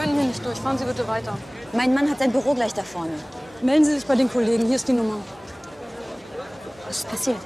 stelle hier nicht durch. Fahren Sie bitte weiter. Mein Mann hat sein Büro gleich da vorne. Melden Sie sich bei den Kollegen. Hier ist die Nummer. Was ist passiert?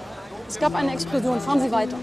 Es gab eine Explosion. Fahren Sie weiter.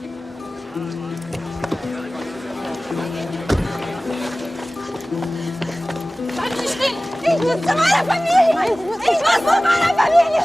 Bleiben Sie stehen! Ich muss zu meiner Familie! Ich muss zu meiner Familie!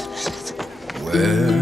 Where,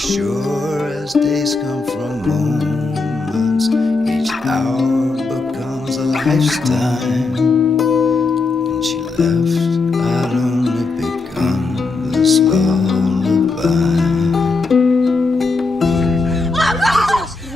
sure as days come from moments, each hour becomes a lifetime. When she left, I'd only become this lullaby.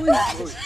Oh,